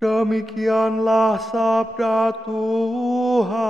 Demikianlah sabda Tuhan.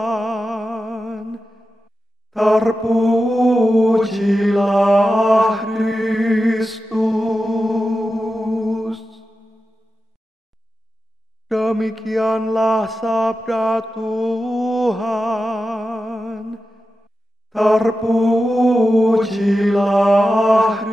Terpujilah Kristus. Demikianlah sabda Tuhan. Terpujilah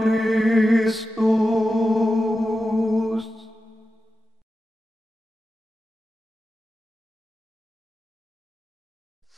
Kristus.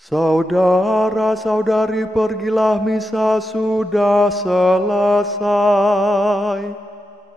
Saudara-saudari pergilah misa sudah selesai.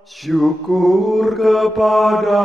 Syukur kepada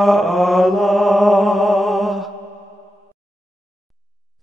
Allah.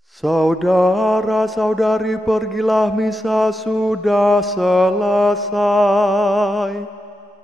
Saudara-saudari pergilah misa sudah selesai.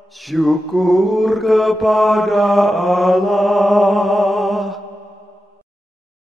Syukur kepada Allah.